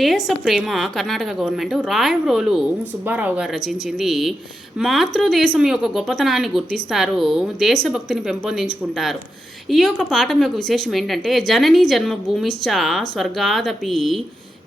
దేశ ప్రేమ కర్ణాటక గవర్నమెంట్ రాయవ్రోలు సుబ్బారావు గారు రచించింది మాతృదేశం యొక్క గొప్పతనాన్ని గుర్తిస్తారు దేశభక్తిని పెంపొందించుకుంటారు. ఈ యొక్క పాఠం యొక్క విశేషం ఏంటంటే జననీ జన్మభూమిశ్చ స్వర్గాదపి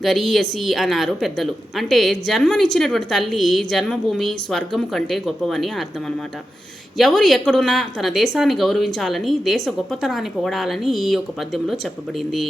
గరీయసి అన్నారు పెద్దలు. అంటే జన్మనిచ్చినటువంటి తల్లి జన్మభూమి స్వర్గము కంటే గొప్పవని అర్థం అనమాట ఎవరు ఎక్కడున్నా తన దేశాన్ని గౌరవించాలని దేశ గొప్పతనాన్ని పోడాలని ఈ యొక్క పద్యంలో చెప్పబడింది.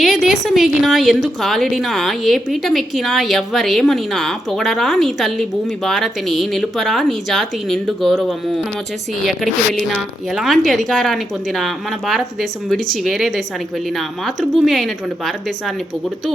ఏ దేశమేగినా ఎందు కాలిడినా ఏ పీఠమెక్కినా ఎవ్వరేమనినా పొగడరా నీ తల్లి భూమి భారతిని నిలుపరా నీ జాతి నిండు గౌరవము. మనం వచ్చేసి ఎక్కడికి వెళ్ళినా ఎలాంటి అధికారాన్ని పొందినా మన భారతదేశం విడిచి వేరే దేశానికి వెళ్ళినా మాతృభూమి అయినటువంటి భారతదేశాన్ని పొగుడుతూ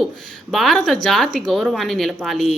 భారత జాతి గౌరవాన్ని నిలపాలి.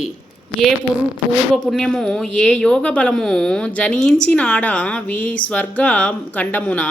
ఏ పూర్వ పూర్వ పుణ్యము ఏ యోగ బలము జనించినాడ వి స్వర్గ ఖండమున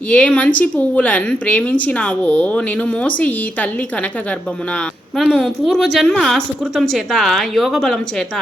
ఏ మంచి పువ్వులను ప్రేమించినావో నేను మోసి ఈ తల్లి కనక గర్భమున. మనము పూర్వజన్మ సుకృతం చేత యోగ బలం చేత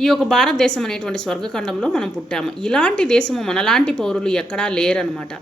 ఈ యొక్క భారతదేశం అనేటువంటి స్వర్గఖండంలో మనం పుట్టాము. ఇలాంటి దేశము మనలాంటి పౌరులు ఎక్కడా లేరనమాట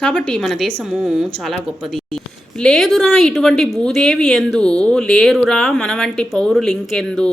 కాబట్టి మన దేశము చాలా గొప్పది. లేదురా ఇటువంటి భూదేవి ఎందు లేరురా మన వంటి పౌరులు ఇంకెందు.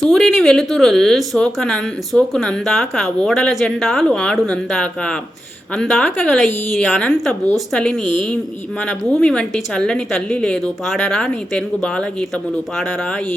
సూర్యుని వెలుతురుల్ సోకనం సోకునందాక ఓడల జెండాలు ఆడునందాక. అందాక గల ఈ అనంత భూస్థలిని మన భూమి వంటి చల్లని తల్లి లేదు. పాడరా నీ తెనుగు బాలగీతములు పాడరా ఈ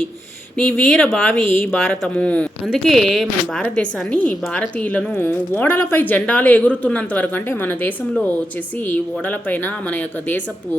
నీ వీర భావి భారతము. అందుకే మన భారతదేశాన్ని భారతీయులను ఓడలపై జెండాలు ఎగురుతున్నంత వరకు అంటే మన దేశంలో వచ్చేసి ఓడలపైన మన యొక్క దేశపు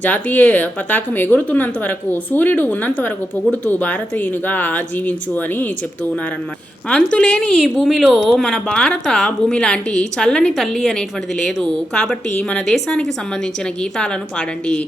జాతీయ పతాకం ఎగురుతున్నంత వరకు సూర్యుడు ఉన్నంత వరకు పొగుడుతూ భారతీయునిగా జీవించు అని చెప్తూ ఉన్నారనమాట అంతులేని ఈ భూమిలో మన భారత భూమి లాంటి చల్లని తల్లి అనేటువంటిది లేదు. కాబట్టి మన దేశానికి సంబంధించిన గీతాలను పాడండి.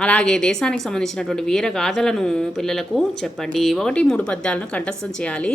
అలాగే దేశానికి సంబంధించినటువంటి వీరగాథలను పిల్లలకు చెప్పండి. ఒకటి మూడు పద్యాలను కంఠస్థం చేయాలి.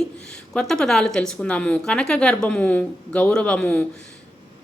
కొత్త పదాలు తెలుసుకుందాము. కనక గర్భము గౌరవము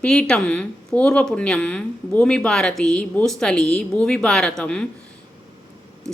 పీఠం పూర్వపుణ్యం భూమి భారతి భూస్థలి భూవి భారతం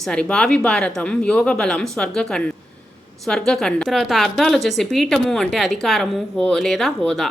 సారీ భావి భారతం యోగబలం స్వర్గఖండ స్వర్గఖండ. తర్వాత అర్థాలు వచ్చేసి పీఠము అంటే అధికారము హో లేదా హోదా.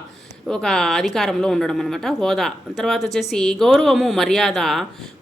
ఒక అధికారంలో ఉండడం అనమాట హోదా. తర్వాత వచ్చేసి గౌరవము మర్యాద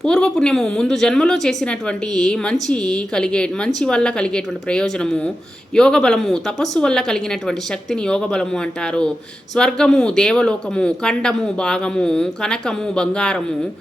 పూర్వపుణ్యము ముందు జన్మలో చేసినటువంటి మంచి కలిగే మంచి వల్ల కలిగేటువంటి ప్రయోజనము యోగ బలము తపస్సు వల్ల కలిగినటువంటి శక్తిని యోగ బలము అంటారు. స్వర్గము దేవలోకము ఖండము భాగము కనకము బంగారము.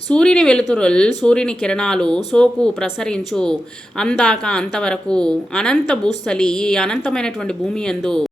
సూర్యుని వెలుతురుల్ సూర్యుని కిరణాలు సోకు ప్రసరించు అందాక అంతవరకు అనంత భూస్థలి ఈ అనంతమైనటువంటి భూమి యందు